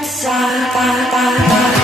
Side,